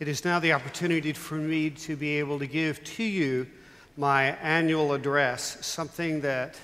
It is now the opportunity for me to be able to give to you my annual address, something that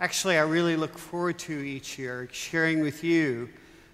actually I really look forward to each year, sharing with you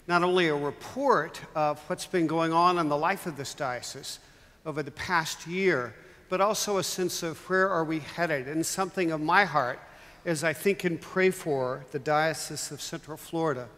not only a report of what's been going on in the life of this diocese over the past year, but also a sense of where are we headed and something of my heart as I think and pray for the Diocese of Central Florida.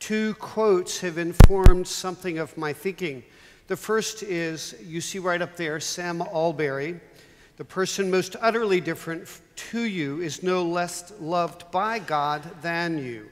Two quotes have informed something of my thinking. The first is you see right up there Sam Allberry. The person most utterly different to you is no less loved by God than you,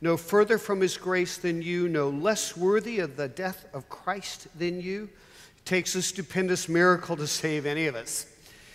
no further from his grace than you, no less worthy of the death of Christ than you. It takes a stupendous miracle to save any of us.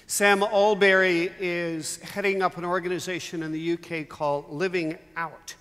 Sam Allberry is heading up an organization in the UK called Living Out.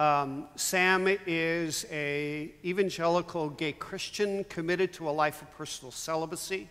Um, Sam is a evangelical gay Christian committed to a life of personal celibacy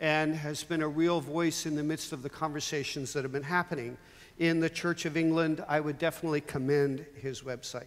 and has been a real voice in the midst of the conversations that have been happening in the Church of England. I would definitely commend his website.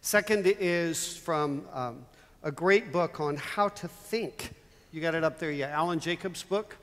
Second is from um, a great book on how to think. You got it up there, yeah, Alan Jacobs' book.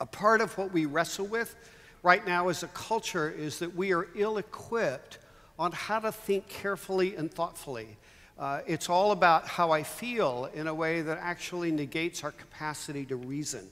A part of what we wrestle with right now as a culture is that we are ill equipped on how to think carefully and thoughtfully. Uh, it's all about how I feel in a way that actually negates our capacity to reason.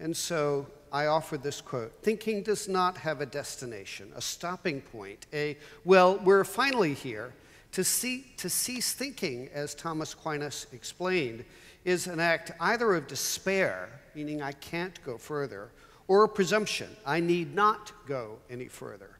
And so I offer this quote Thinking does not have a destination, a stopping point, a, well, we're finally here. To, see, to cease thinking, as Thomas Aquinas explained, is an act either of despair, meaning I can't go further, or a presumption, I need not go any further.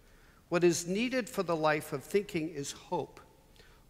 What is needed for the life of thinking is hope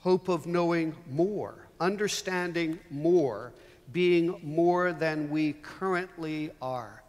hope of knowing more, understanding more, being more than we currently are.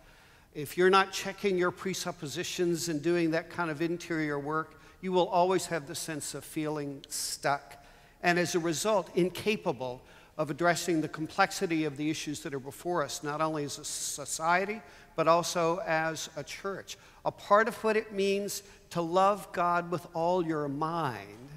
If you're not checking your presuppositions and doing that kind of interior work, you will always have the sense of feeling stuck. And as a result, incapable of addressing the complexity of the issues that are before us, not only as a society, but also as a church. A part of what it means to love God with all your mind,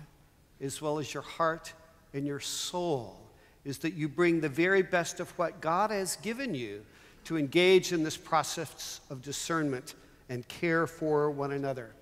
as well as your heart and your soul, is that you bring the very best of what God has given you to engage in this process of discernment and care for one another.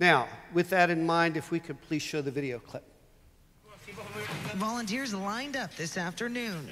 Now, with that in mind, if we could please show the video clip. Volunteers lined up this afternoon,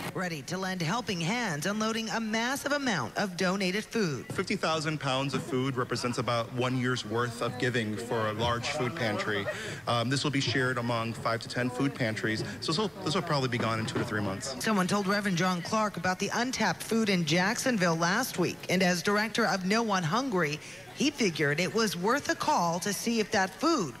ready to lend helping hands unloading a massive amount of donated food. 50,000 pounds of food represents about one year's worth of giving for a large food pantry. Um, this will be shared among five to 10 food pantries, so this will, this will probably be gone in two to three months. Someone told Reverend John Clark about the untapped food in Jacksonville last week, and as director of No One Hungry, he figured it was worth a call to see if that food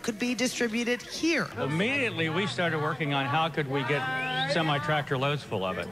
could be distributed here. Immediately, we started working on how could we get semi-tractor loads full of it,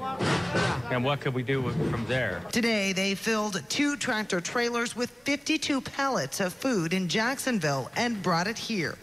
and what could we do from there. Today, they filled two tractor trailers with 52 pallets of food in Jacksonville and brought it here,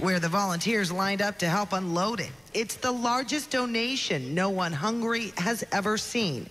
where the volunteers lined up to help unload it. It's the largest donation No One Hungry has ever seen.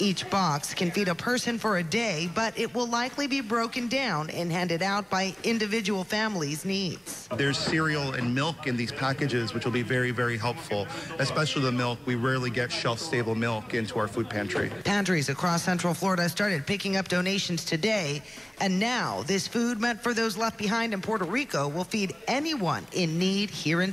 Each box can feed a person for a day, but it will likely be broken down and handed out by individual families' needs. There's cereal and milk in these packages, which will be very, very helpful, especially the milk. We rarely get shelf-stable milk into our food pantry. Pantries across Central Florida started picking up donations today, and now this food meant for those left behind in Puerto Rico will feed anyone in need here in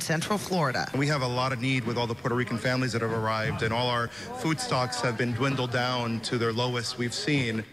Central Florida. We have a lot of need with all the Puerto Rican families that have arrived, and all our food stocks have been dwindled down to their lowest we've seen.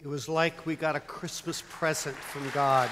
It was like we got a Christmas present from God.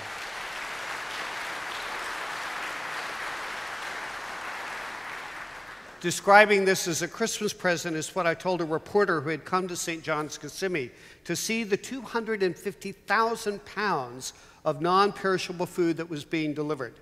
Describing this as a Christmas present is what I told a reporter who had come to St. John's Kissimmee to see the 250,000 pounds of non perishable food that was being delivered.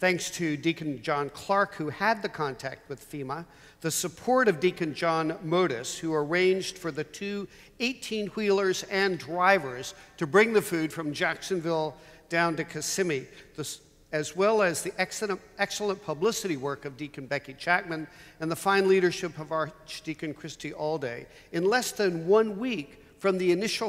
Thanks to Deacon John Clark, who had the contact with FEMA, the support of Deacon John Modis, who arranged for the two 18 wheelers and drivers to bring the food from Jacksonville down to Kissimmee. The as well as the excellent, excellent publicity work of Deacon Becky Chapman and the fine leadership of Archdeacon Christy Alday. In less than one week from the initial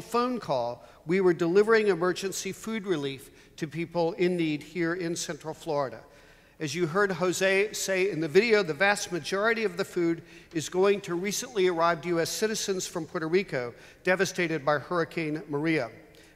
phone call, we were delivering emergency food relief to people in need here in Central Florida. As you heard Jose say in the video, the vast majority of the food is going to recently arrived U.S. citizens from Puerto Rico devastated by Hurricane Maria.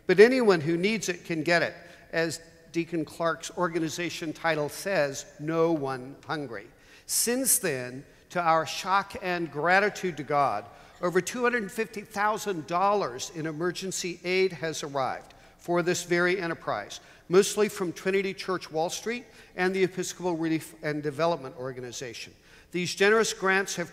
But anyone who needs it can get it. As Deacon Clark's organization title says, No One Hungry. Since then, to our shock and gratitude to God, over $250,000 in emergency aid has arrived for this very enterprise, mostly from Trinity Church Wall Street and the Episcopal Relief and Development Organization. These generous grants have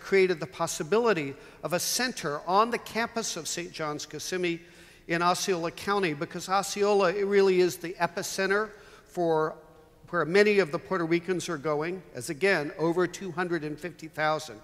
created the possibility of a center on the campus of St. John's Kissimmee in Osceola County because Osceola really is the epicenter for where many of the Puerto Ricans are going, as again, over 250,000.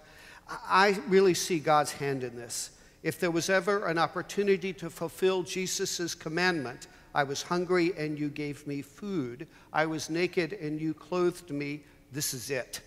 I really see God's hand in this. If there was ever an opportunity to fulfill Jesus' commandment, I was hungry and you gave me food, I was naked and you clothed me, this is it.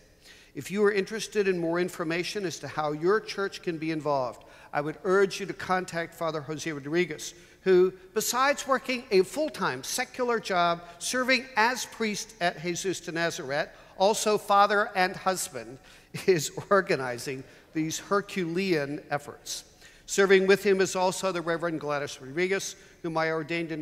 If you are interested in more information as to how your church can be involved, I would urge you to contact Father Jose Rodriguez, who, besides working a full time secular job serving as priest at Jesus de Nazareth, also father and husband, is organizing these Herculean efforts. Serving with him is also the Reverend Gladys Rodriguez, whom I ordained in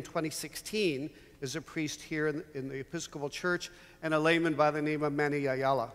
2016 as a priest here in, in the Episcopal Church, and a layman by the name of Manny Ayala.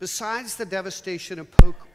Besides the devastation of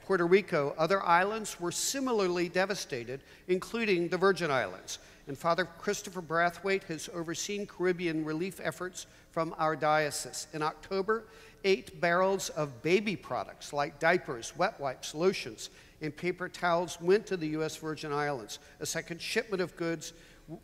Puerto Rico, other islands were similarly devastated, including the Virgin Islands. And Father Christopher Brathwaite has overseen Caribbean relief efforts from our diocese. In October, eight barrels of baby products like diapers, wet wipes, lotions, and paper towels went to the U.S. Virgin Islands. A second shipment of goods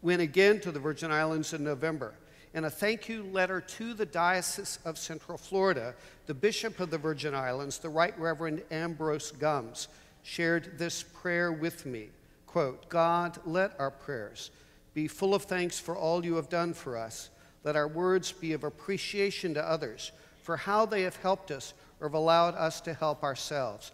went again to the Virgin Islands in November. In a thank you letter to the Diocese of Central Florida, the Bishop of the Virgin Islands, the Right Reverend Ambrose Gumbs, shared this prayer with me. Quote, God, let our prayers be full of thanks for all you have done for us. Let our words be of appreciation to others for how they have helped us or have allowed us to help ourselves.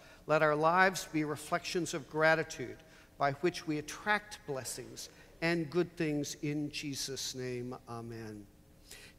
Let our lives be reflections of gratitude by which we attract blessings and good things in Jesus' name. Amen.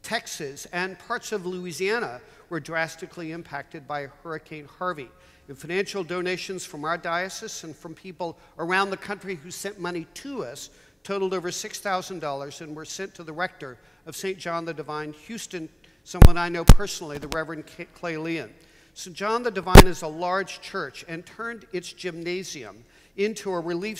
Texas and parts of Louisiana were drastically impacted by Hurricane Harvey and financial donations from our diocese and from people around the country who sent money to us totaled over $6,000 and were sent to the rector of St. John the Divine, Houston, someone I know personally, the Reverend Clay Lein. St. John the Divine is a large church and turned its gymnasium into a relief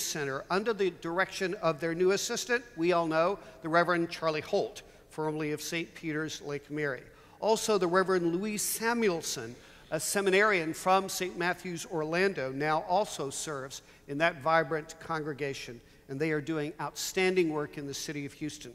center under the direction of their new assistant, we all know, the Reverend Charlie Holt, formerly of St. Peter's Lake Mary. Also, the Reverend Louise Samuelson, a seminarian from St. Matthew's Orlando, now also serves in that vibrant congregation, and they are doing outstanding work in the city of Houston.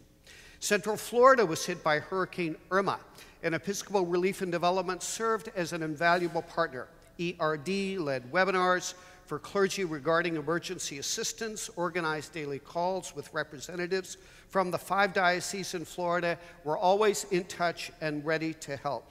Central Florida was hit by Hurricane Irma, and Episcopal Relief and Development served as an invaluable partner. ERD led webinars for clergy regarding emergency assistance, organized daily calls with representatives from the five dioceses in Florida. We're always in touch and ready to help.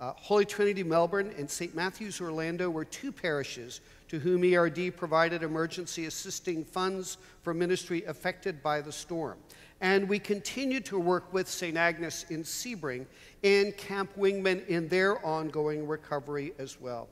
Uh, Holy Trinity Melbourne and St. Matthew's Orlando were two parishes to whom ERD provided emergency assisting funds for ministry affected by the storm. And we continue to work with St. Agnes in Sebring and Camp Wingmann in their ongoing recovery as well.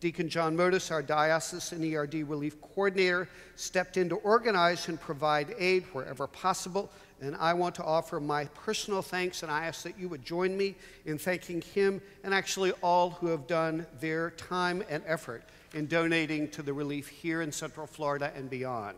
Deacon John Modis, our diocesan ERD relief coordinator, stepped in to organize and provide aid wherever possible and I want to offer my personal thanks, and I ask that you would join me in thanking him and actually all who have done their time and effort in donating to the relief here in Central Florida and beyond.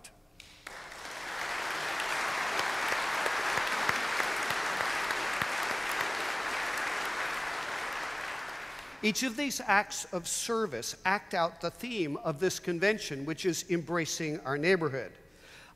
Each of these acts of service act out the theme of this convention, which is embracing our neighborhood.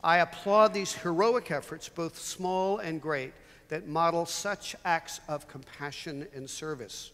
I applaud these heroic efforts, both small and great, that model such acts of compassion and service.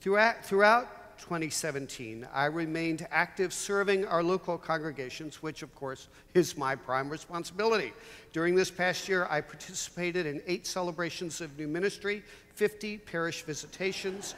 Throughout, throughout 2017, I remained active serving our local congregations, which, of course, is my prime responsibility. During this past year, I participated in eight celebrations of new ministry, 50 parish visitations.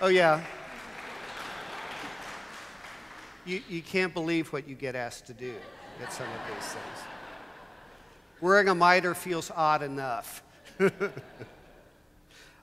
Oh, yeah. You, you can't believe what you get asked to do at some of these things. Wearing a mitre feels odd enough.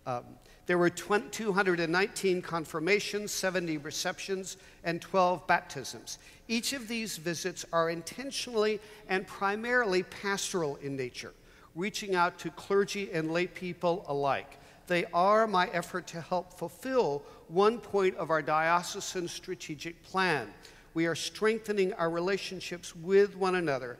um, There were 219 confirmations, 70 receptions, and 12 baptisms. Each of these visits are intentionally and primarily pastoral in nature, reaching out to clergy and lay people alike. They are my effort to help fulfill one point of our diocesan strategic plan. We are strengthening our relationships with one another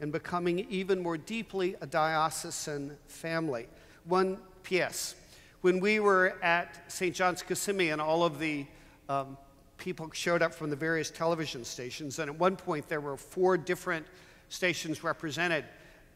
and becoming even more deeply a diocesan family. One P.S. When we were at St. John's Kissimmee and all of the um, people showed up from the various television stations, and at one point there were four different stations represented.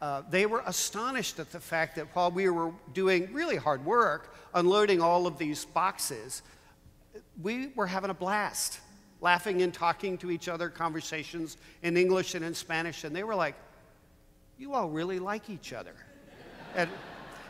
Uh, they were astonished at the fact that while we were doing really hard work, unloading all of these boxes, we were having a blast, laughing and talking to each other, conversations in English and in Spanish, and they were like, You all really like each other. and,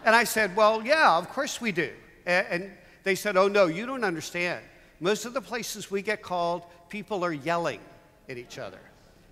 and I said, Well, yeah, of course we do. And, and they said, Oh, no, you don't understand. Most of the places we get called, people are yelling at each other.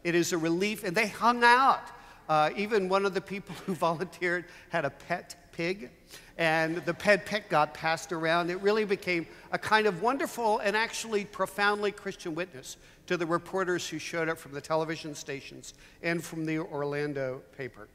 It is a relief, and they hung out. Uh, even one of the people who volunteered had a pet pig, and the pet pet got passed around. It really became a kind of wonderful and actually profoundly Christian witness to the reporters who showed up from the television stations and from the Orlando paper.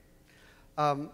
Um,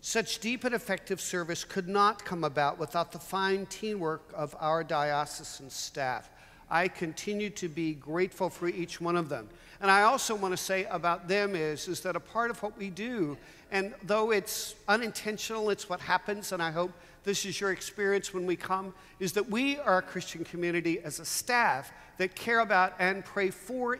such deep and effective service could not come about without the fine teamwork of our diocesan staff. I continue to be grateful for each one of them. And I also want to say about them is, is that a part of what we do, and though it's unintentional, it's what happens, and I hope this is your experience when we come, is that we are a Christian community as a staff that care about and pray for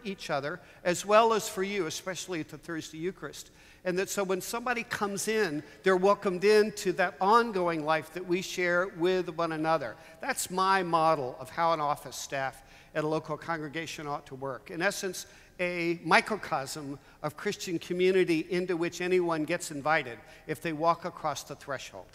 each other, as well as for you, especially at the Thursday Eucharist. And that so when somebody comes in, they're welcomed into that ongoing life that we share with one another. That's my model of how an office staff at a local congregation ought to work. In essence, a microcosm of Christian community into which anyone gets invited if they walk across the threshold.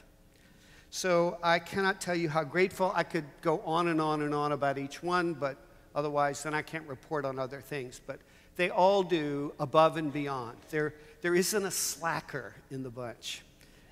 So I cannot tell you how grateful I could go on and on and on about each one, but otherwise, then I can't report on other things. But they all do above and beyond. There, there isn't a slacker in the bunch.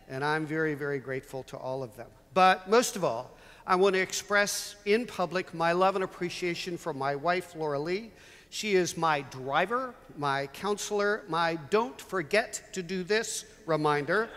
And I'm very, very grateful to all of them. But most of all, I want to express in public my love and appreciation for my wife, Laura Lee. She is my driver, my counselor, my don't forget to do this reminder.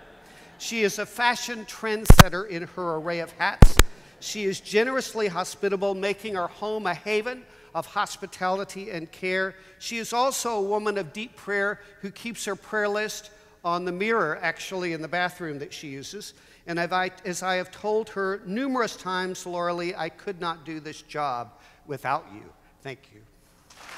She is a fashion trendsetter in her array of hats. She is generously hospitable, making our home a haven of hospitality and care. She is also a woman of deep prayer who keeps her prayer list on the mirror, actually, in the bathroom that she uses. And as I have told her numerous times, Laura Lee, I could not do this job without you. Thank you.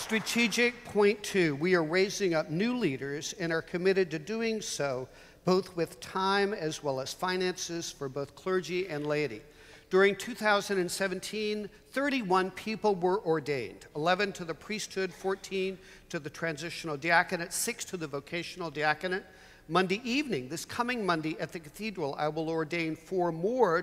Strategic point two we are raising up new leaders and are committed to doing so both with time as well as finances for both clergy and laity. During 2017, 31 people were ordained 11 to the priesthood, 14 to the transitional diaconate, 6 to the vocational diaconate. Monday evening, this coming Monday at the cathedral, I will ordain four more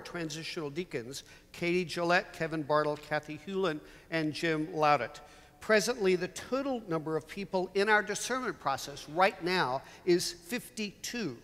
transitional deacons Katie Gillette, Kevin Bartle, Kathy Hewlin, and Jim Laudet. Presently, the total number of people in our discernment process right now is 52.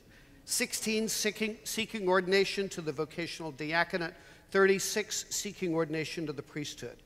16 seeking, seeking ordination to the vocational diaconate, 36 seeking ordination to the priesthood.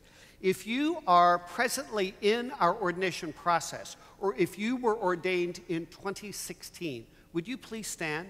If you are presently in our ordination process, or if you were ordained in 2016, would you please stand?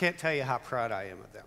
Can't tell you how proud I am of them.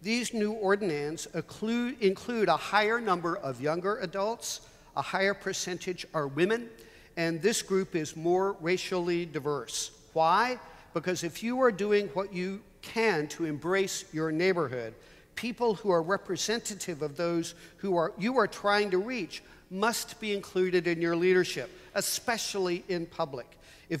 These new ordinands include, a higher number of younger adults, a higher percentage are women, and this group is more racially diverse. Why? Because if you are doing what you can to embrace your neighborhood, people who are representative of those who are, you are trying to reach must be included in your leadership, especially in public. If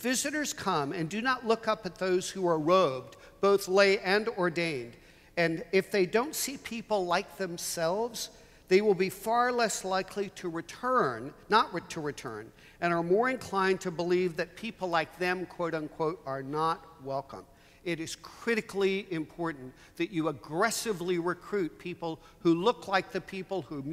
visitors come and do not look up at those who are robed, both lay and ordained, and if they don't see people like themselves, they will be far less likely to return, not to return, and are more inclined to believe that people like them, quote unquote, are not welcome. It is critically important that you aggressively recruit people who look like the people whom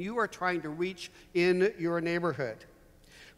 you are trying to reach in your neighborhood.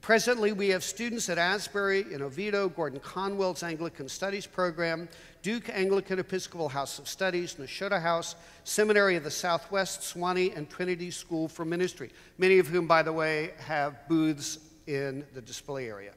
Presently, we have students at Asbury, in Oviedo, Gordon Conwell's Anglican Studies program, Duke Anglican Episcopal House of Studies, Nashotah House, Seminary of the Southwest, Sewanee, and Trinity School for Ministry, many of whom, by the way, have booths in the display area.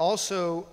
Also,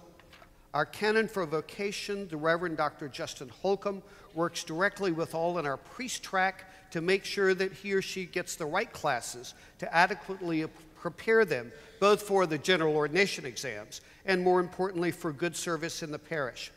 our canon for vocation, the Reverend Dr. Justin Holcomb, works directly with all in our priest track to make sure that he or she gets the right classes to adequately prepare them both for the general ordination exams and, more importantly, for good service in the parish.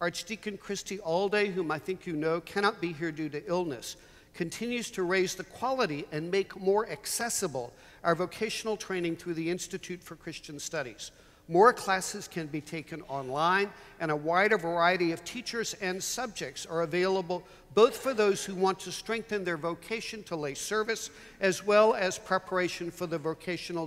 Archdeacon Christy Alday, whom I think you know, cannot be here due to illness, continues to raise the quality and make more accessible our vocational training through the Institute for Christian Studies. More classes can be taken online, and a wider variety of teachers and subjects are available both for those who want to strengthen their vocation to lay service as well as preparation for the vocational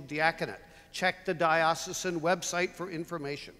diaconate. Check the diocesan website for information.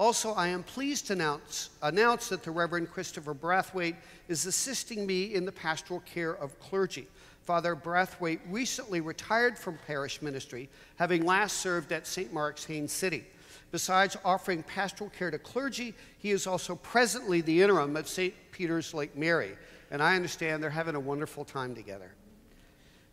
Also, I am pleased to announce, announce that the Reverend Christopher Brathwaite is assisting me in the pastoral care of clergy. Father Brathwaite recently retired from parish ministry, having last served at St. Mark's, Haines City. Besides offering pastoral care to clergy, he is also presently the interim of St. Peter's Lake Mary, and I understand they're having a wonderful time together.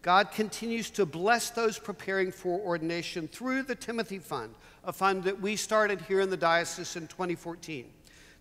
God continues to bless those preparing for ordination through the Timothy Fund, a fund that we started here in the diocese in 2014.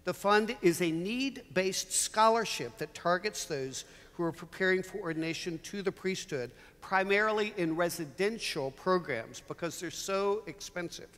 The fund is a need based scholarship that targets those who are preparing for ordination to the priesthood, primarily in residential programs because they're so expensive.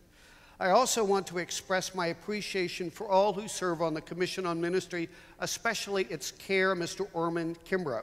I also want to express my appreciation for all who serve on the Commission on Ministry, especially its chair, Mr. Orman Kimbrough.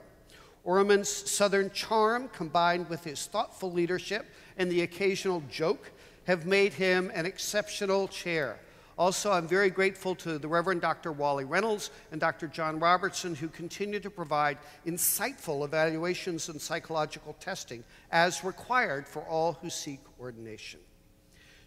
Orman's southern charm, combined with his thoughtful leadership and the occasional joke, have made him an exceptional chair. Also, I'm very grateful to the Reverend Dr. Wally Reynolds and Dr. John Robertson, who continue to provide insightful evaluations and psychological testing as required for all who seek ordination.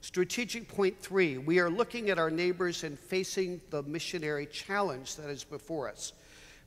Strategic point three we are looking at our neighbors and facing the missionary challenge that is before us.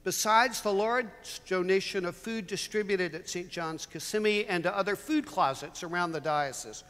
Besides the large donation of food distributed at St. John's Kissimmee and to other food closets around the diocese,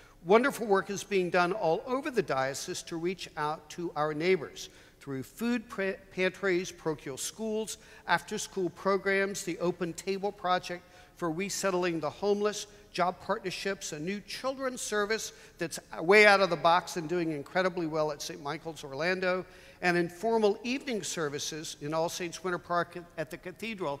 Wonderful work is being done all over the diocese to reach out to our neighbors through food pantries, parochial schools, after school programs, the Open Table Project for resettling the homeless, job partnerships, a new children's service that's way out of the box and doing incredibly well at St. Michael's Orlando, and informal evening services in All Saints Winter Park at the Cathedral,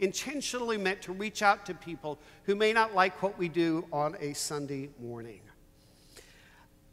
intentionally meant to reach out to people who may not like what we do on a Sunday morning.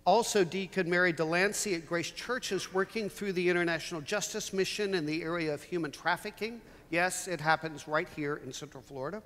Also, Deacon Mary Delancey at Grace Church is working through the International Justice Mission in the area of human trafficking. Yes, it happens right here in Central Florida.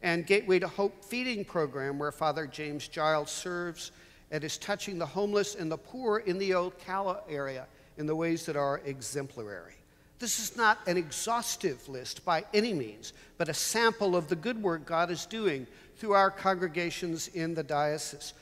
And Gateway to Hope feeding program, where Father James Giles serves and is touching the homeless and the poor in the Ocala area in the ways that are exemplary. This is not an exhaustive list by any means, but a sample of the good work God is doing through our congregations in the diocese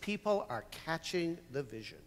people are catching the vision.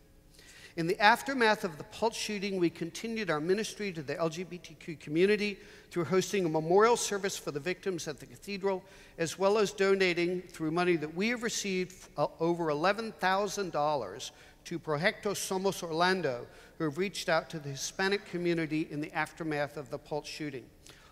In the aftermath of the Pulse shooting, we continued our ministry to the LGBTQ community through hosting a memorial service for the victims at the cathedral, as well as donating through money that we have received uh, over $11,000 to Proyecto Somos Orlando, who have reached out to the Hispanic community in the aftermath of the Pulse shooting.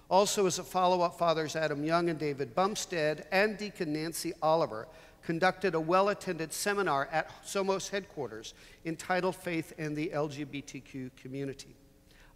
Also, as a follow up, Fathers Adam Young and David Bumstead and Deacon Nancy Oliver conducted a well attended seminar at Somos headquarters entitled Faith and the LGBTQ Community.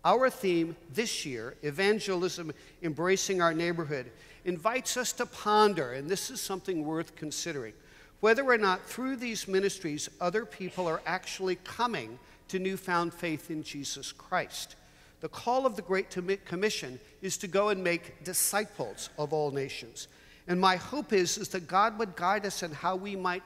Our theme this year, Evangelism Embracing Our Neighborhood, invites us to ponder, and this is something worth considering, whether or not through these ministries other people are actually coming to newfound faith in Jesus Christ. The call of the Great Commission is to go and make disciples of all nations. And my hope is, is that God would guide us in how we might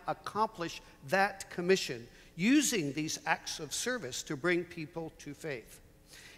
accomplish that commission using these acts of service to bring people to faith.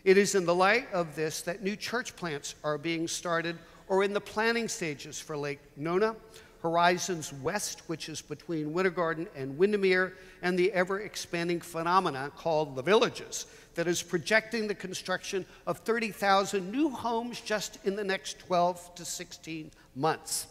It is in the light of this that new church plants are being started or in the planning stages for Lake Nona, Horizons West, which is between Winter Garden and Windermere, and the ever expanding phenomena called the Villages, that is projecting the construction of 30,000 new homes just in the next 12 to 16 months.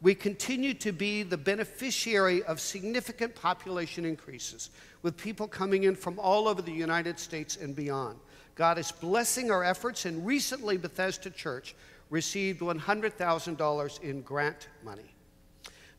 We continue to be the beneficiary of significant population increases, with people coming in from all over the United States and beyond. God is blessing our efforts, and recently Bethesda Church received $100,000 in grant money.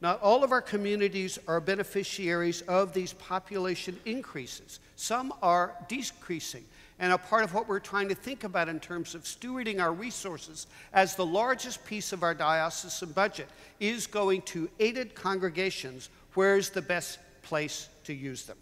Not all of our communities are beneficiaries of these population increases. Some are decreasing and a part of what we're trying to think about in terms of stewarding our resources as the largest piece of our diocesan budget is going to aided congregations. Where's the best place to use them?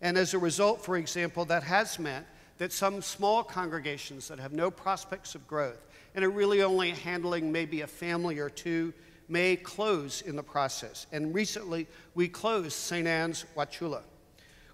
And as a result, for example, that has meant that some small congregations that have no prospects of growth and are really only handling maybe a family or two may close in the process. And recently, we closed St. Anne's Wauchula.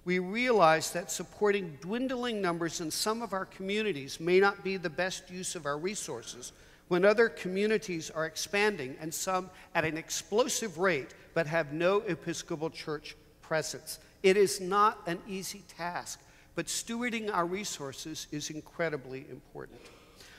We realize that supporting dwindling numbers in some of our communities may not be the best use of our resources when other communities are expanding and some at an explosive rate but have no Episcopal Church presence. It is not an easy task, but stewarding our resources is incredibly important.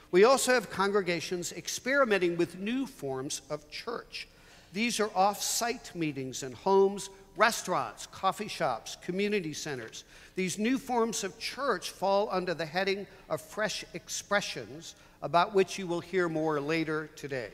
We also have congregations experimenting with new forms of church. These are off site meetings in homes, restaurants, coffee shops, community centers. These new forms of church fall under the heading of fresh expressions, about which you will hear more later today.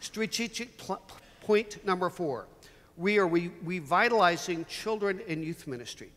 Strategic point number four we are re- revitalizing children and youth ministry.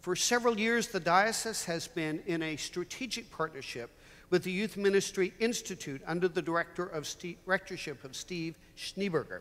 For several years, the diocese has been in a strategic partnership with the Youth Ministry Institute under the director of Steve, rectorship of Steve Schneeberger.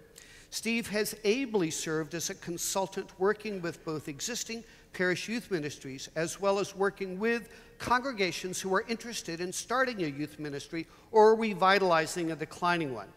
Steve has ably served as a consultant working with both existing parish youth ministries as well as working with congregations who are interested in starting a youth ministry or revitalizing a declining one.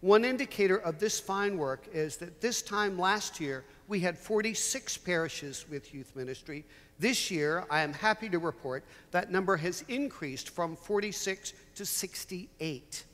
One indicator of this fine work is that this time last year, we had 46 parishes with youth ministry, this year, I am happy to report that number has increased from 46 to 68.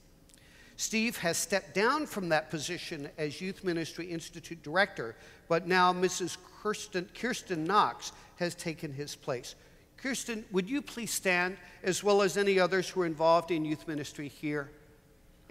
Steve has stepped down from that position as Youth Ministry Institute Director, but now Mrs. Kirsten, Kirsten Knox has taken his place. Kirsten, would you please stand, as well as any others who are involved in youth ministry here?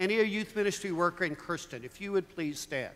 Any youth ministry worker in Kirsten, if you would please stand.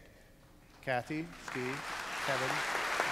Kathy, Steve, Kevin.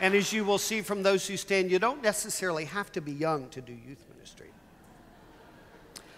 And as you will see from those who stand, you don't necessarily have to be young to do youth ministry.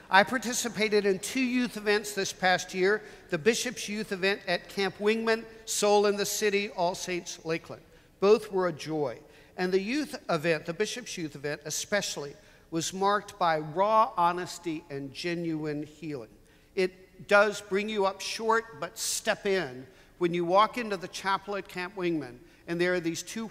I participated in two youth events this past year the Bishop's Youth event at Camp Wingmann, Soul in the City, All Saints, Lakeland. Both were a joy. And the youth event, the Bishop's Youth event especially, was marked by raw honesty and genuine healing. It does bring you up short, but step in when you walk into the chapel at Camp Wingmann and there are these two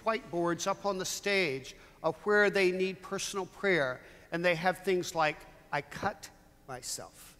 whiteboards up on the stage of where they need personal prayer, and they have things like, I cut myself.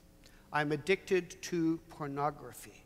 I'm addicted to pornography.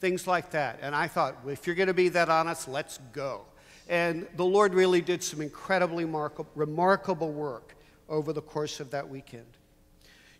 Things like that. And I thought, well, if you're going to be that honest, let's go. And the Lord really did some incredibly remarkable work over the course of that weekend.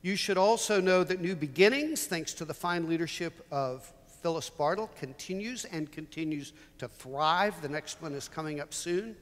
You should also know that New Beginnings, thanks to the fine leadership of Phyllis Bartle continues and continues to thrive. The next one is coming up soon.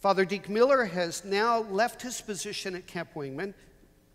Father Deke Miller has now left his position at Camp Wingmann,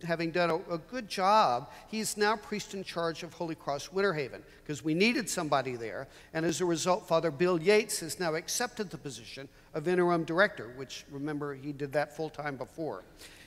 having done a, a, good job. He's now priest in charge of Holy Cross Winter Haven because we needed somebody there. And as a result, Father Bill Yates has now accepted the position of interim director, which remember he did that full time before.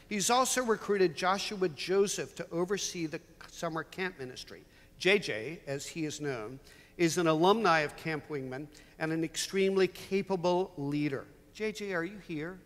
He's also recruited Joshua Joseph to oversee the summer camp ministry. JJ, as he is known, is an alumni of Camp Wingmann and an extremely capable leader. JJ, are you here?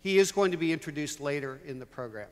He is going to be introduced later in the program.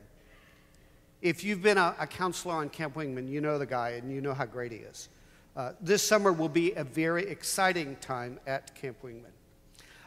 If you've been a, a counselor on Camp Wingmann, you know the guy and you know how great he is. Uh, this summer will be a very exciting time at Camp Wingman.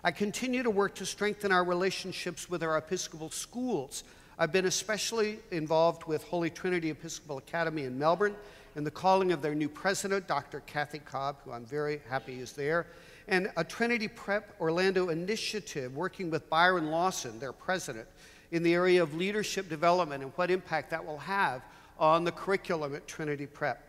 I continue to work to strengthen our relationships with our Episcopal schools I've been especially involved with Holy Trinity Episcopal Academy in Melbourne and the calling of their new president, Dr. Kathy Cobb, who I'm very happy is there, and a Trinity Prep Orlando initiative working with Byron Lawson, their president, in the area of leadership development and what impact that will have on the curriculum at Trinity Prep.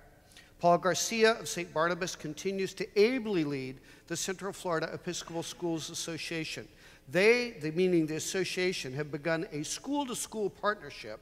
Paul Garcia of St. Barnabas continues to ably lead the Central Florida Episcopal Schools Association. They, the, meaning the association, have begun a school to school partnership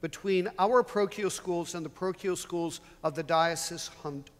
between our parochial schools and the parochial schools of the Diocese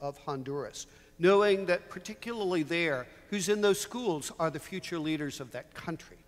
of Honduras, knowing that particularly there, who's in those schools are the future leaders of that country.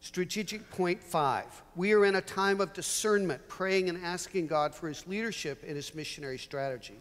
Strategic point five we are in a time of discernment, praying and asking God for his leadership in his missionary strategy.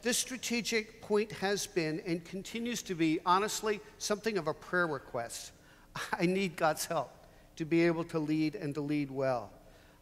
This strategic point has been and continues to be, honestly, something of a prayer request. I need God's help to be able to lead and to lead well.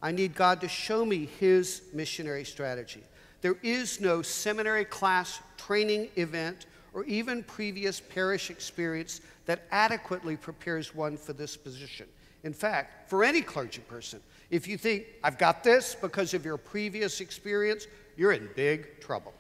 I need God to show me His missionary strategy. There is no seminary class, training event, or even previous parish experience that adequately prepares one for this position. In fact, for any clergy person, if you think, I've got this because of your previous experience, you're in big trouble.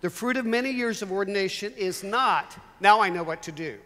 The fruit of many years of ordination is not, now I know what to do,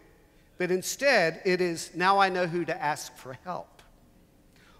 but instead it is, now I know who to ask for help.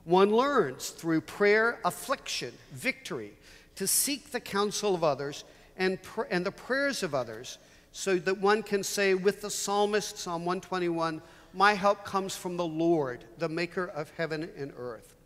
One learns through prayer, affliction, victory, to seek the counsel of others and, and the prayers of others, so that one can say with the psalmist, Psalm 121, My help comes from the Lord, the maker of heaven and earth.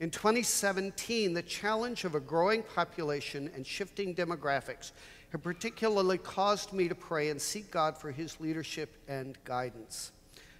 In 2017, the challenge of a growing population and shifting demographics have particularly caused me to pray and seek God for his leadership and guidance,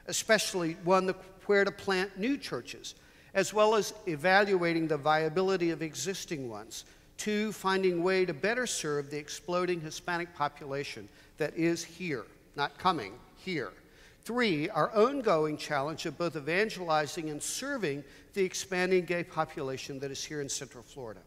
especially one where to plant new churches as well as evaluating the viability of existing ones. Two, finding way to better serve the exploding Hispanic population that is here, not coming, here. Three, our ongoing challenge of both evangelizing and serving the expanding gay population that is here in Central Florida.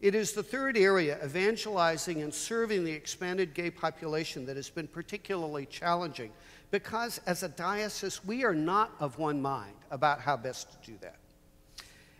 It is the third area, evangelizing and serving the expanded gay population, that has been particularly challenging because as a diocese, we are not of one mind about how best to do that.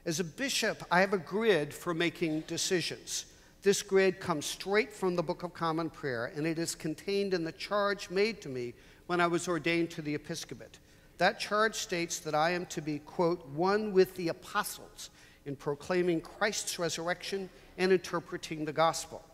As a bishop, I have a grid for making decisions. This grid comes straight from the Book of Common Prayer, and it is contained in the charge made to me when I was ordained to the episcopate. That charge states that I am to be, quote, one with the apostles in proclaiming Christ's resurrection and interpreting the gospel,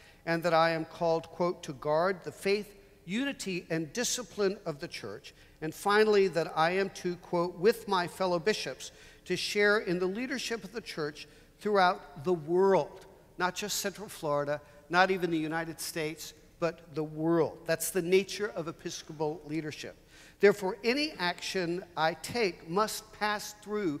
and that I am called, quote, to guard the faith, unity, and discipline of the church, and finally, that I am to, quote, with my fellow bishops, to share in the leadership of the church throughout the world, not just Central Florida, not even the United States, but the world. That's the nature of Episcopal leadership. Therefore, any action I take must pass through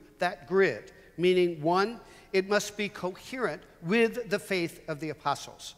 that grid, meaning one, it must be coherent with the faith of the apostles.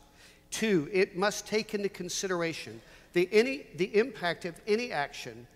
Two, it must take into consideration the, any, the impact of any action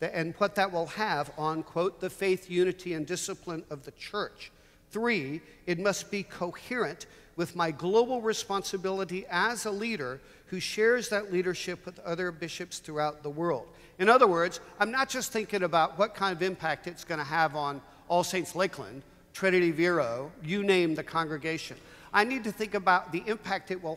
and what that will have on, quote, the faith, unity, and discipline of the church. Three, it must be coherent with my global responsibility as a leader who shares that leadership with other bishops throughout the world. In other words, I'm not just thinking about what kind of impact it's going to have on All Saints Lakeland, Trinity Vero, you name the congregation. I need to think about the impact it will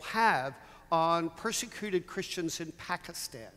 have on persecuted Christians in Pakistan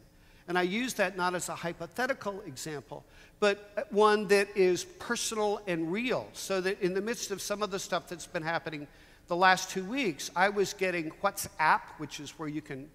and I use that not as a hypothetical example, but one that is personal and real. So that in the midst of some of the stuff that's been happening the last two weeks, I was getting WhatsApp, which is where you can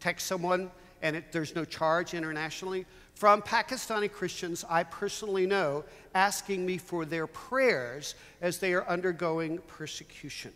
text someone and it, there's no charge internationally, from Pakistani Christians I personally know asking me for their prayers as they are undergoing persecution.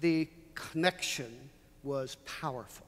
The connection was powerful.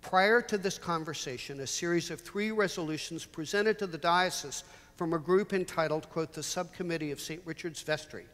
Prior to this conversation, a series of three resolutions presented to the diocese from a group entitled, quote, the Subcommittee of St. Richard's Vestry,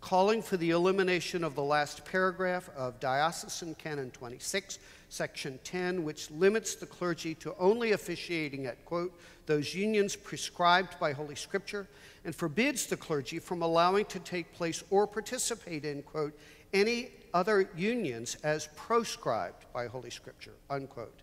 calling for the elimination of the last paragraph of Diocesan Canon 26, Section 10, which limits the clergy to only officiating at, quote, those unions prescribed by Holy Scripture, and forbids the clergy from allowing to take place or participate in, quote, any other unions as proscribed by Holy Scripture, unquote.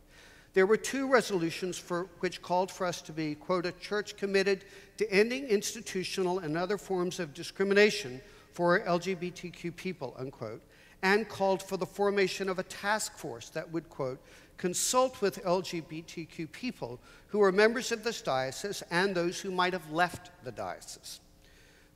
There were two resolutions for, which called for us to be, quote, a church committed to ending institutional and other forms of discrimination for LGBTQ people, unquote, and called for the formation of a task force that would, quote, consult with LGBTQ people who are members of this diocese and those who might have left the diocese.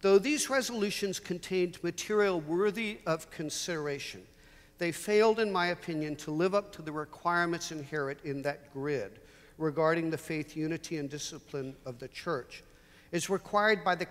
Though these resolutions contained material worthy of consideration, they failed, in my opinion, to live up to the requirements inherent in that grid regarding the faith, unity, and discipline of the church. As required by the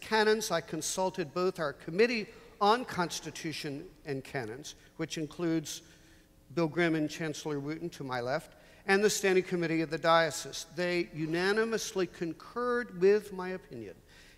canons, I consulted both our Committee on Constitution and Canons, which includes Bill Grimm and Chancellor Wooten to my left, and the Standing Committee of the Diocese. They unanimously concurred with my opinion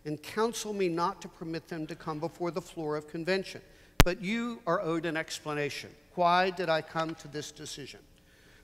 and counseled me not to permit them to come before the floor of convention. But you are owed an explanation. Why did I come to this decision?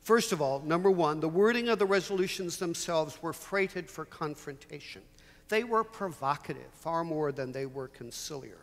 First of all, number one, the wording of the resolutions themselves were freighted for confrontation. They were provocative far more than they were conciliar.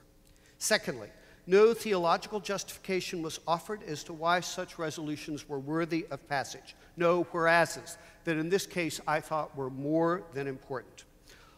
Secondly, no theological justification was offered as to why such resolutions were worthy of passage. No whereases that in this case I thought were more than important.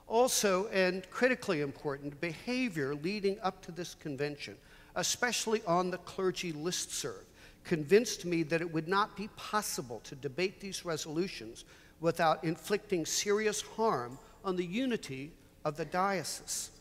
Also, and critically important, behavior leading up to this convention, especially on the clergy listserv, convinced me that it would not be possible to debate these resolutions without inflicting serious harm on the unity of the diocese.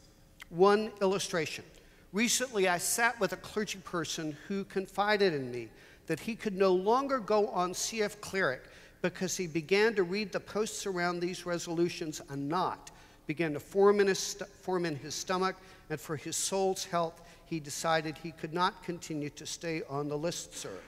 One illustration. Recently, I sat with a clergy person who confided in me that he could no longer go on CF Cleric because he began to read the posts around these resolutions and knot began to form in, his, form in his stomach, and for his soul's health, he decided he could not continue to stay on the listserv.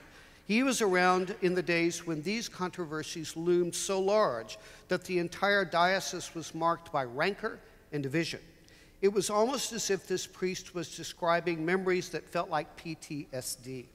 He was around in the days when these controversies loomed so large that the entire diocese was marked by rancor and division. It was almost as if this priest was describing memories that felt like PTSD.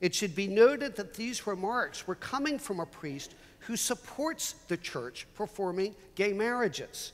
It should be noted that these remarks were coming from a priest who supports the church performing gay marriages.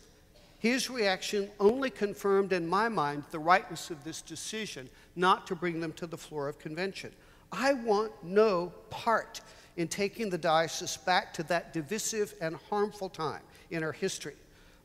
His reaction only confirmed in my mind the rightness of this decision not to bring them to the floor of convention. I want no part in taking the diocese back to that divisive and harmful time in our history.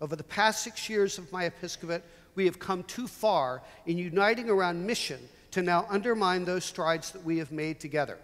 Over the past six years of my episcopate, we have come too far in uniting around mission to now undermine those strides that we have made together.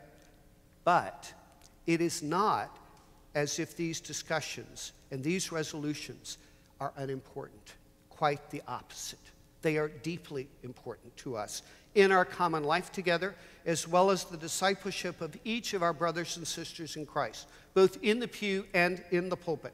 But it is not as if these discussions and these resolutions are unimportant. Quite the opposite. They are deeply important to us in our common life together, as well as the discipleship of each of our brothers and sisters in Christ, both in the pew and in the pulpit.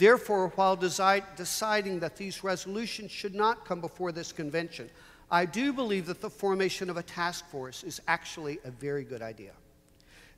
Therefore, while deciding that these resolutions should not come before this convention, I do believe that the formation of a task force is actually a very good idea.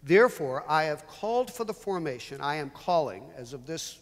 Therefore, I have called for the formation, I am calling, as of this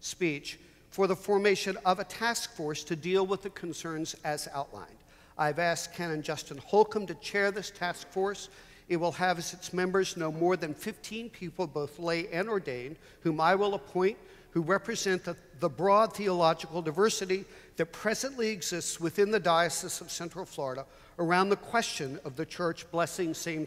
speech, for the formation of a task force to deal with the concerns as outlined. I've asked Canon Justin Holcomb to chair this task force. It will have as its members no more than 15 people, both lay and ordained, whom I will appoint, who represent the, the broad theological diversity that presently exists within the Diocese of Central Florida around the question of the church blessing same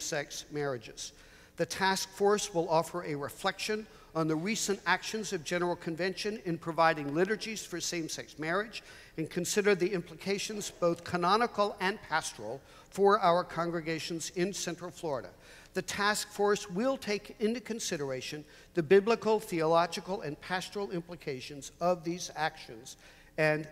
sex marriages. The task force will offer a reflection on the recent actions of General Convention in providing liturgies for same sex marriage and consider the implications, both canonical and pastoral, for our congregations in Central Florida. The task force will take into consideration the biblical, theological, and pastoral implications of these actions, and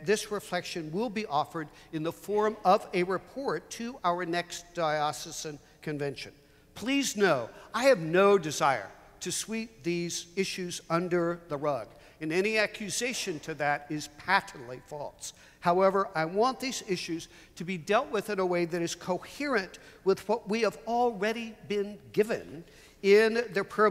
this reflection will be offered in the form of a report to our next diocesan convention. Please know, I have no desire to sweep these issues under the rug. And any accusation to that is patently false. However, I want these issues to be dealt with in a way that is coherent with what we have already been given in the prayer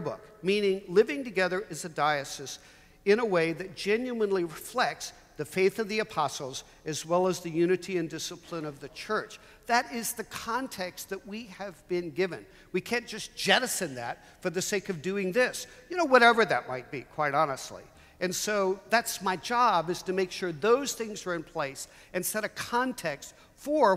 book, meaning living together as a diocese in a way that genuinely reflects the faith of the apostles as well as the unity and discipline of the church. That is the context that we have been given. We can't just jettison that for the sake of doing this, you know, whatever that might be, quite honestly. And so that's my job is to make sure those things are in place and set a context for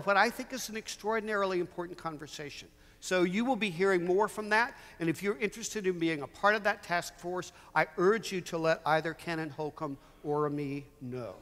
what I think is an extraordinarily important conversation. So you will be hearing more from that. And if you're interested in being a part of that task force, I urge you to let either Canon Holcomb or me know.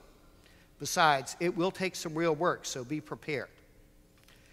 Besides, it will take some real work, so be prepared.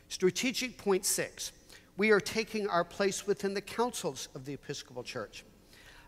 Strategic point six we are taking our place within the councils of the Episcopal Church.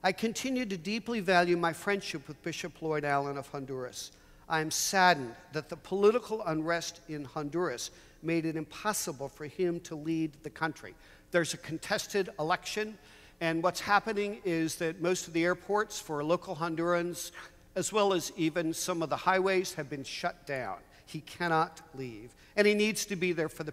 I continue to deeply value my friendship with Bishop Lloyd Allen of Honduras. I am saddened that the political unrest in Honduras made it impossible for him to lead the country. There's a contested election, and what's happening is that most of the airports for local Hondurans, as well as even some of the highways, have been shut down. He cannot leave, and he needs to be there for the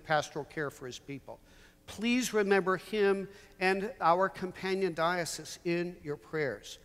pastoral care for his people. Please remember him and our companion diocese in your prayers.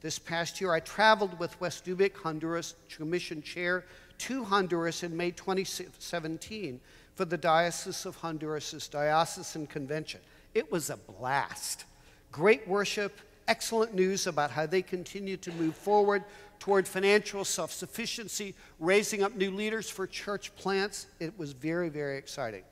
This past year, I traveled with West Dubic, Honduras Commission Chair, to Honduras in May 2017 for the Diocese of Honduras' Diocesan Convention. It was a blast. Great worship, excellent news about how they continue to move forward toward financial self sufficiency, raising up new leaders for church plants. It was very, very exciting.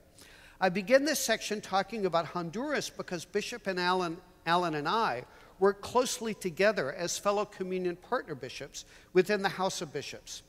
I begin this section talking about Honduras because Bishop and Allen, Allen and I work closely together as fellow communion partner bishops within the House of Bishops.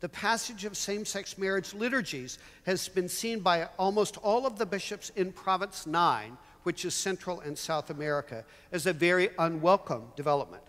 The passage of same sex marriage liturgies has been seen by almost all of the bishops in Province 9, which is Central and South America, as a very unwelcome development.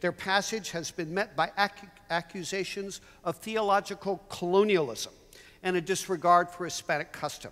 Their passage has been met by ac- accusations of theological colonialism and a disregard for Hispanic custom.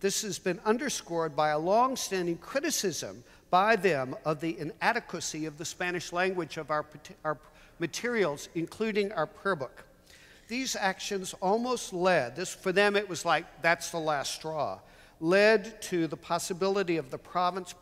This has been underscored by a long standing criticism by them of the inadequacy of the Spanish language of our, our materials, including our prayer book. These actions almost led, this, for them it was like that's the last straw, led to the possibility of the province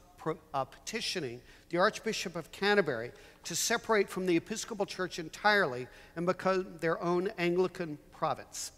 uh, petitioning the Archbishop of Canterbury to separate from the Episcopal Church entirely and become their own Anglican province.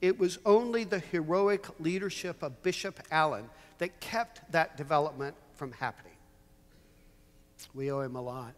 It was only the heroic leadership of Bishop Allen that kept that development from happening. We owe him a lot.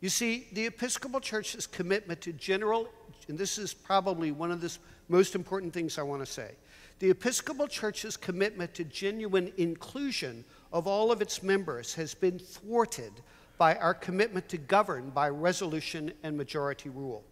You see, the Episcopal Church's commitment to general, and this is probably one of the most important things I want to say. The Episcopal Church's commitment to genuine inclusion of all of its members has been thwarted by our commitment to govern by resolution and majority rule.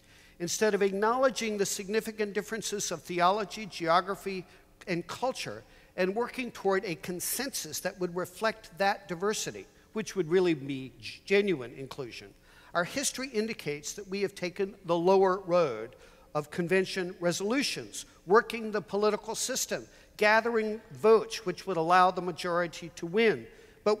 Instead of acknowledging the significant differences of theology, geography, and culture, and working toward a consensus that would reflect that diversity, which would really be genuine inclusion. Our history indicates that we have taken the lower road of convention resolutions, working the political system, gathering votes which would allow the majority to win, but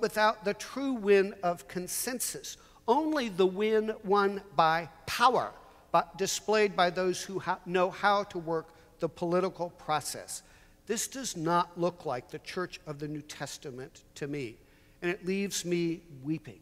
without the true win of consensus, only the win won by power but displayed by those who know how to work the political process. This does not look like the church of the New Testament to me, and it leaves me weeping.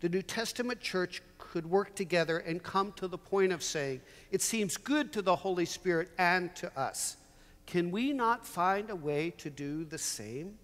The New Testament church could work together and come to the point of saying, It seems good to the Holy Spirit and to us. Can we not find a way to do the same?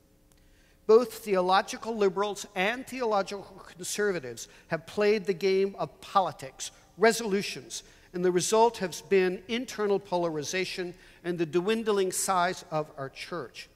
Both theological liberals and theological conservatives have played the game of politics resolutions, and the result has been internal polarization and the dwindling size of our church.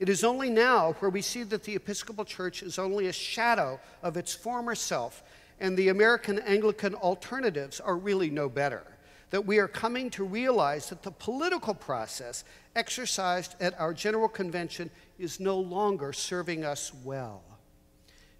It is only now where we see that the Episcopal Church is only a shadow of its former self, and the American Anglican alternatives are really no better. That we are coming to realize that the political process exercised at our General Convention is no longer serving us well.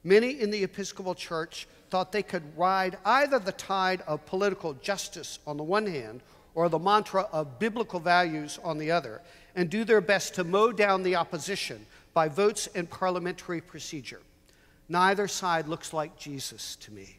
Many in the Episcopal Church thought they could ride either the tide of political justice on the one hand or the mantra of biblical values on the other, and do their best to mow down the opposition by votes and parliamentary procedure. Neither side looks like Jesus to me.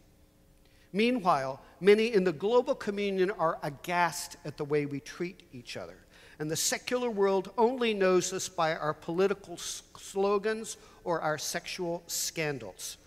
Meanwhile, many in the global communion are aghast at the way we treat each other. And the secular world only knows us by our political slogans or our sexual scandals.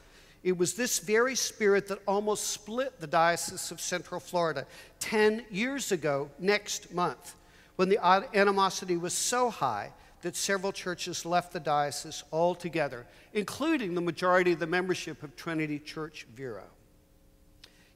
It was this very spirit that almost split the Diocese of Central Florida 10 years ago next month, when the animosity was so high that several churches left the diocese altogether, including the majority of the membership of Trinity Church Vero.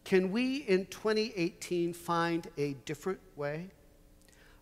Can we in 2018 find a different way?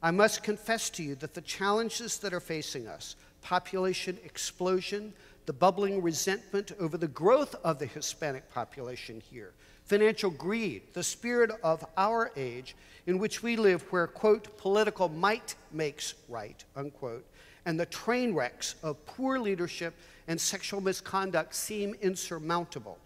I must confess to you that the challenges that are facing us population explosion, the bubbling resentment over the growth of the Hispanic population here, financial greed, the spirit of our age in which we live, where, quote, political might makes right, unquote, and the train wrecks of poor leadership and sexual misconduct seem insurmountable.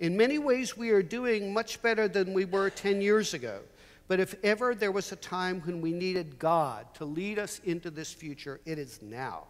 In many ways, we are doing much better than we were 10 years ago. But if ever there was a time when we needed God to lead us into this future, it is now.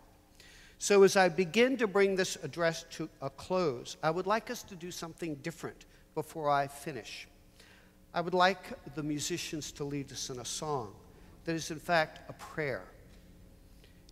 So, as I begin to bring this address to a close, I would like us to do something different before I finish. I would like the musicians to lead us in a song that is, in fact, a prayer.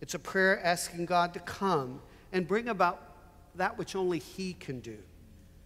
It's a prayer asking God to come and bring about that which only He can do.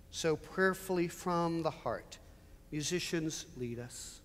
So, prayerfully from the heart, musicians lead us.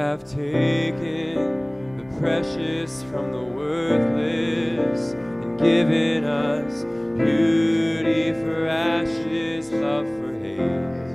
Have taken the precious from the worthless and given us beauty for ashes, love for hate.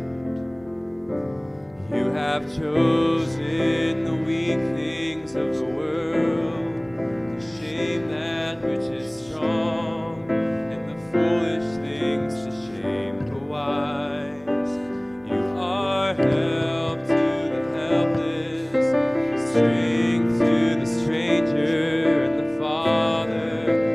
You have chosen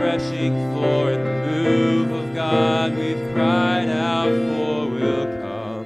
threshing floor, the move of God we've cried out for will come.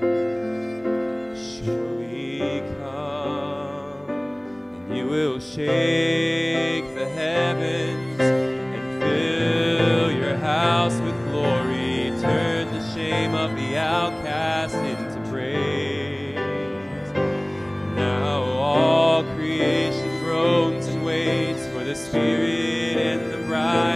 Surely come, and you will shake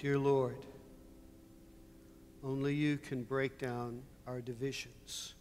Dear Lord, only you can break down our divisions,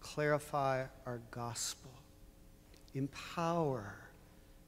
clarify our gospel, empower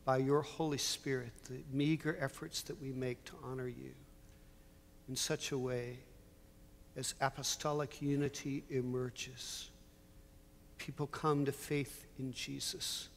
by your Holy Spirit the meager efforts that we make to honor you in such a way as apostolic unity emerges. People come to faith in Jesus,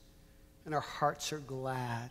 and our hearts are glad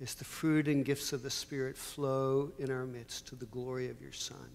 as the fruit and gifts of the Spirit flow in our midst to the glory of your Son.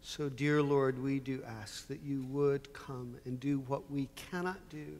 So, dear Lord, we do ask that you would come and do what we cannot do,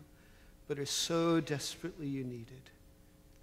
but are so desperately you needed.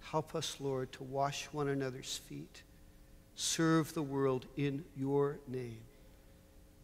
Help us, Lord, to wash one another's feet, serve the world in your name,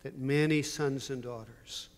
that many sons and daughters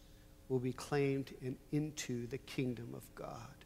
will be claimed and into the kingdom of God.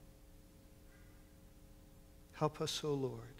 Help us, O oh Lord,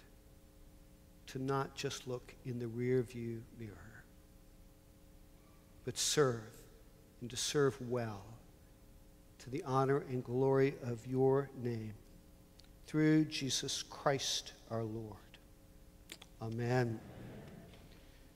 to not just look in the rear view mirror, but serve and to serve well, to the honor and glory of your name. Through Jesus Christ our Lord. Amen.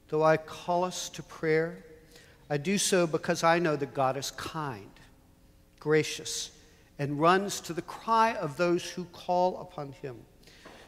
Though I call us to prayer, I do so because I know that God is kind, gracious, and runs to the cry of those who call upon him.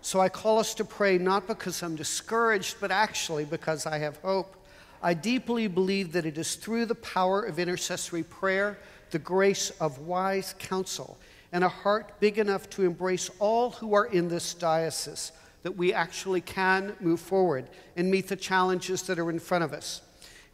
So I call us to pray not because I'm discouraged, but actually because I have hope. I deeply believe that it is through the power of intercessory prayer, the grace of wise counsel, and a heart big enough to embrace all who are in this diocese that we actually can move forward and meet the challenges that are in front of us.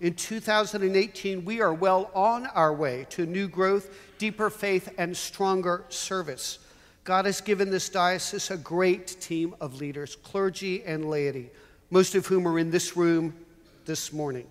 In 2018, we are well on our way to new growth, deeper faith, and stronger service. God has given this diocese a great team of leaders, clergy and laity, most of whom are in this room this morning.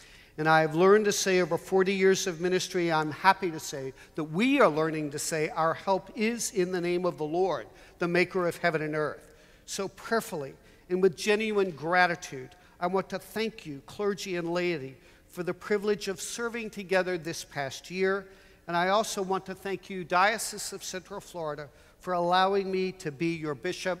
And I have learned to say over 40 years of ministry, I'm happy to say that we are learning to say our help is in the name of the Lord, the maker of heaven and earth. So prayerfully and with genuine gratitude, I want to thank you, clergy and laity, for the privilege of serving together this past year. And I also want to thank you, Diocese of Central Florida, for allowing me to be your bishop.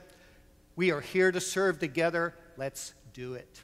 We are here to serve together. Let's do it.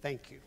Thank you.